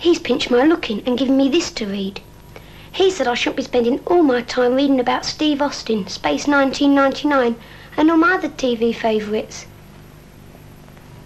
He's pinched my Look In and given me this to read. He said I shouldn't be spending all my time reading about Steve Austin, Space 1999, and all my other TV favourites.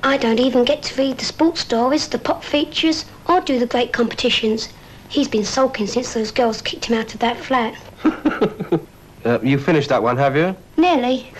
I don't even get to read the sports stories, the pop features, or do the great competitions. He's been sulking since those girls kicked him out of that flat. uh, you finished that one, have you? Nearly.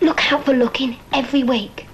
Look out for Look In every week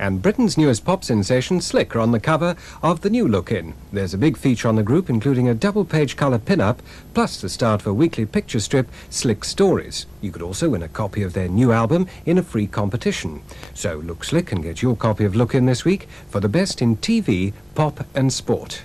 and Britain's newest pop sensation, Slik, are on the cover of the new Look In. There's a big feature on the group, including a double-page colour pin-up, plus the start a weekly picture strip, Slick Stories. You could also win a copy of their new album in a free competition. So look slick and get your copy of Look In this week for the best in TV, pop and sport.